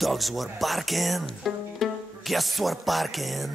Dogs were barking, guests were parking,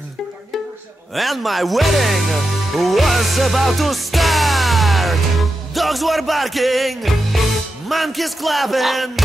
and my wedding was about to start. Dogs were barking, monkeys clapping.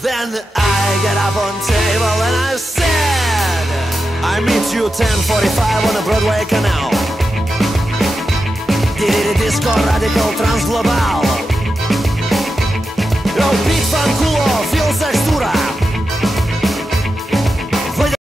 Then I get up on table and I said, I meet you 10:45 on the Broadway Canal. Did it disco radical transglobal.